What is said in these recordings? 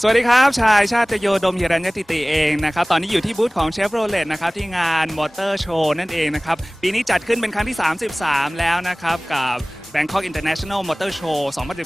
สวัสดีครับชายชาติโยดมหิรัญญติติเองนะครับตอนนี้อยู่ที่บูธของเชฟโรเลตนะครับที่งานมอเตอร์โชว์นั่นเองนะครับปีนี้จัดขึ้นเป็นครั้งที่ 33 แล้วนะครับกับ Bangkok International Motor Show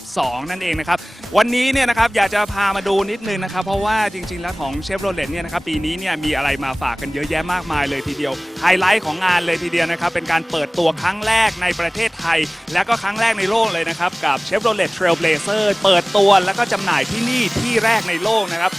2012 นั่นเองนะครับ วันนี้เนี่ยนะครับอยากจะพามาดูนิดนึงนะครับ เพราะว่าจริง ๆ แล้วของเชฟโรเลตเนี่ยนะครับปีนี้เนี่ยมีอะไรมาฝากกันเยอะแยะมากมายเลยทีเดียว ไฮไลท์ของงานเลยทีเดียวนะครับ เป็นการเปิดตัวครั้งแรกในประเทศไทย และก็ครั้งแรกในโลกเลยนะครับ กับ Chevrolet Trailblazer เปิดตัวแล้วก็จำหน่ายที่นี่ที่แรกในโลกนะครับ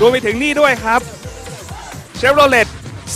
รวมไปถึงนี่ด้วยครับ Chevrolet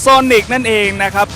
Sonic นั่นเองนะครับ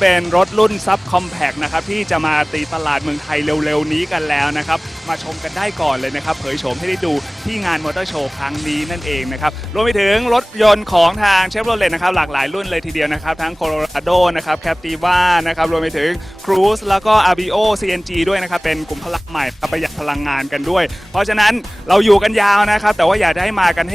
เป็นรถรุ่นซับคอมแพกนะครับที่จะมาตีตลาดเมืองไทยเร็วๆนี้กันแล้วนะครับ มาชมกันได้ก่อนเลยนะครับเผยโฉมให้ได้ดูที่งานมอเตอร์โชว์ครั้งนี้นั่นเองนะครับรวมไปถึงรถยนต์ของทางเชฟโรเลตนะครับหลากหลายรุ่นเลยทีเดียวนะครับ ทั้ง Colorado นะครับแคปติว่านะครับรวมไปถึง Cruise แล้วก็ RBO CNG ด้วยนะครับเป็นกลุ่มพลังใหม่ประหยัดพลังงานกันด้วย เพราะฉะนั้นเราอยู่กันยาวนะครับ แต่ว่าอยากจะให้มากันใ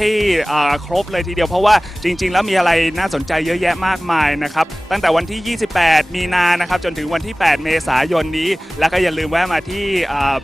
ห้อ่ครบเลยทีเดียวเพราะว่าจริง ๆ แล้วมีอะไรน่าสนใจเยอะแยะมากมายนะครับตั้งแต่วันที่ 28 8 มีนานะครับจนถึงวันที่ 8 เมษายนนี้ แล้วก็อย่าลืมแวะมาที่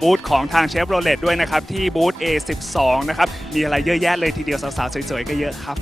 บูธของทางเชฟโรเลตด้วยนะครับ ที่บูธ A12 นะครับ มีอะไรเยอะแยะเลยทีเดียวสาวๆ สวยๆ ก็เยอะครับ